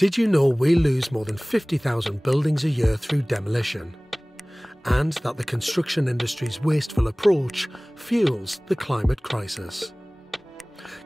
Did you know we lose more than 50,000 buildings a year through demolition? And that the construction industry's wasteful approach fuels the climate crisis.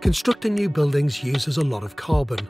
Constructing new buildings uses a lot of carbon,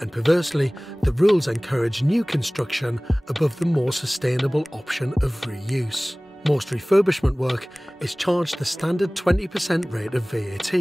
and perversely, the rules encourage new construction above the more sustainable option of reuse. Most refurbishment work is charged the standard 20% rate of VAT,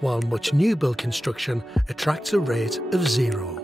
while much new build construction attracts a rate of zero.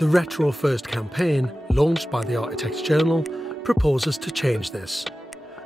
The Retro First campaign, launched by the Architects Journal, proposes to change this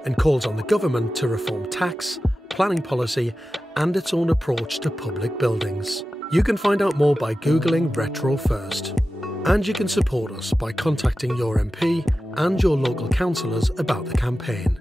and calls on the government to reform tax, planning policy, and its own approach to public buildings. You can find out more by Googling Retro First. And you can support us by contacting your MP and your local councillors about the campaign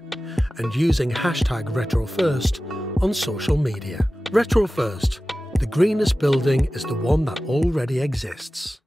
and using hashtag RetroFirst on social media. Retro First, the greenest building is the one that already exists.